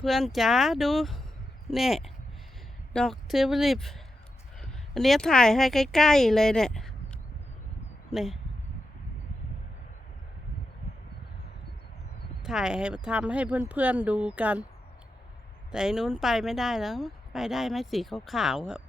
เพื่อนๆจ้าดูเนี่ยดอกทิวลิปอันนี้ถ่ายให้ใกล้ๆเลยเนี่ยเนี่ยถ่ายให้ทำให้เพื่อนๆดูกัน แต่นู้นไปไม่ได้แล้ว ไปได้ไหมสีขาวๆครับ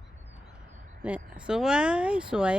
เนี่ยสวยสวย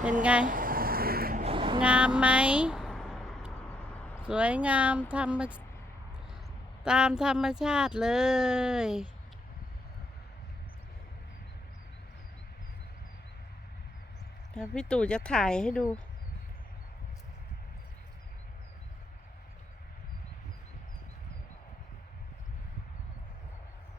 เป็นไง งามไหม วยงามธรรมตามธรรมชาติเลยเดี๋ยวพี่ตู่จะถ่ายให้ดู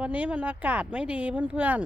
วันนี้มันอากาศไม่ดีเพื่อน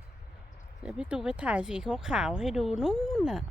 ๆ เดี๋ยวพี่ตู่ไปถ่ายสีขาวๆให้ดูนู่นน่ะ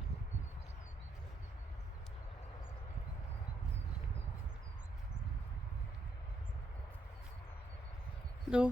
ดู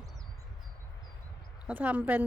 เขาทำเป็น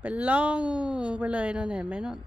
เป็นล่องไปเลยนั่นเห็นไหมนั่น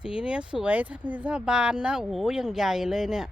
สีเนี้ยสวยถ้าถ้าบานนะ โอ้โหยังใหญ่เลยเนี่ย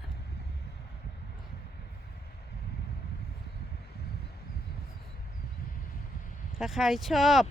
ถ้าใครชอบ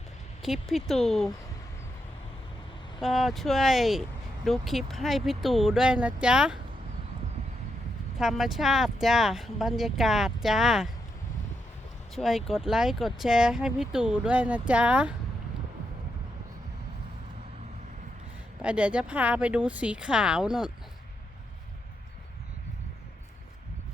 คลิปพี่ตู่ก็ช่วยดูคลิปให้พี่ตู่ด้วยนะจ๊ะ ธรรมชาติจ้าบรรยากาศจ้า ช่วยกดไลค์ กดแชร์ให้พี่ตู่ด้วยนะจ๊ะไปเดี๋ยวจะพาไปดูสีขาวนั่น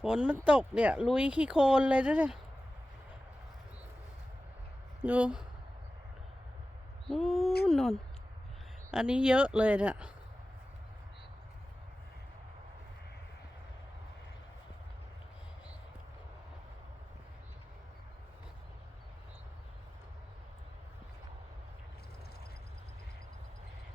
ฝนมันตกเนี่ย ลุยขี้โคลนเลยนะเนี่ยดู นู่นนอันนี้เยอะเลยนี่ย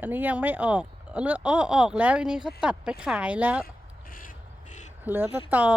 อันนี้ยังไม่ออกเลือกอ้อออกแล้วอันนี้เขาตัดไปขายแล้ว เหลือแตะตอ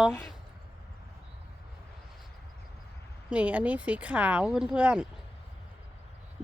นี่อันนี้สีขาวเพื่อนๆ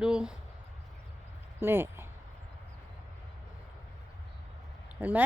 ดู นี่ เห็นไหม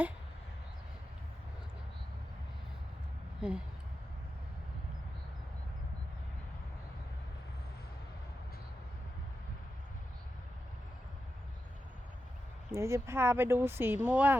เดี๋ยวจะพาไปดูสีม่วง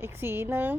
อีกสีหนึ่ง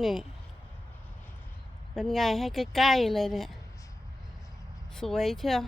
นี่ เป็นไงให้ใกล้ ๆ เลยเนี่ย สวยเชียว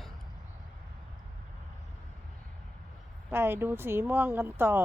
ไปดูสีม่วงกันต่อ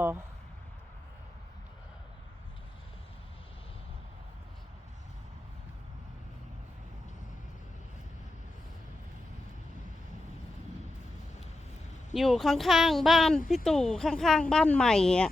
อยู่ข้าง ๆ บ้าน พี่ตู่ข้าง ๆ บ้านใหม่อะ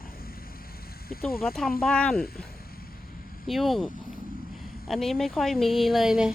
พี่ตู่มาทำบ้าน ยุ่ง อันนี้ไม่ค่อยมีเลยเนี่ย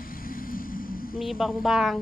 มีบาง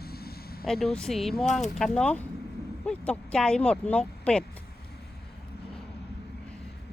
ๆ ไปดูสีม่วงกันเนาะตกใจหมดนกเป็ด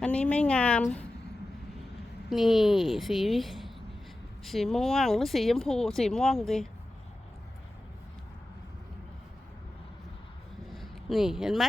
อันนี้ไม่งาม นี่สี สีม่วงหรือสีชมพูสีม่วงสินี่เห็นไหม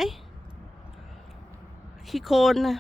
ขี้โคลนนะ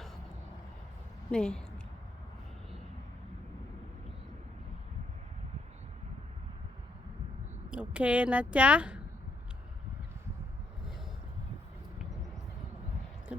นี่ โอเคนะจ๊ะ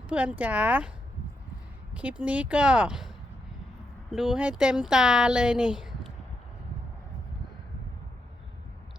เพื่อนๆจ๋า คลิปนี้ก็ ดูให้เต็มตาเลยนี่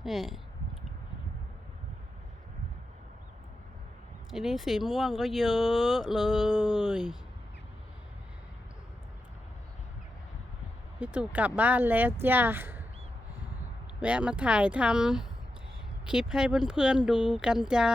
นี่อันนี้สีม่วงก็เยอะเลยพี่ตู่กลับบ้านแล้วจ้า วะมาถ่ายทำคลิปให้เพื่อนๆดูกันจ้า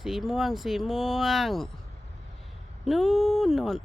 สีม่วงสีม่วง นู่นนน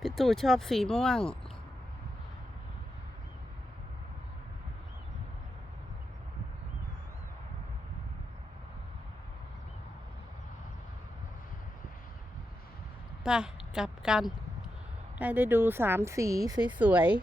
พี่ตู่ชอบสีม่วง ไปกลับกัน ให้ได้ดูสามสีสวยๆ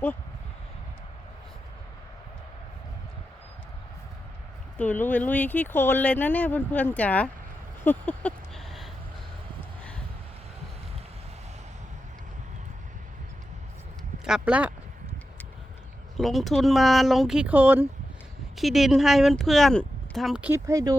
โอ๊ยตู่ลุยลุยขี้โคลนเลยนะเนี่ยเพื่อนๆจ๋ากลับละ ลงทุนมาลงขี้โคลน ขี้ดินให้เพื่อนๆทำคลิปให้ดู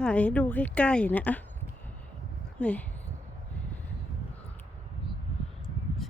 หายดูใกล้ๆเนะอะนี่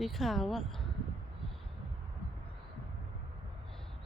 สีขาวอะ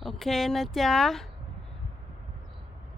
โอเคนะจ๊ะ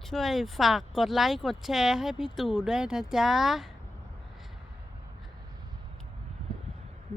ช่วยฝากกดไลค์ กดแชร์ให้พี่ตู่ด้วยนะจ๊ะ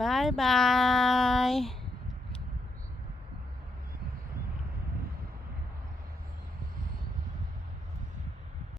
บายบาย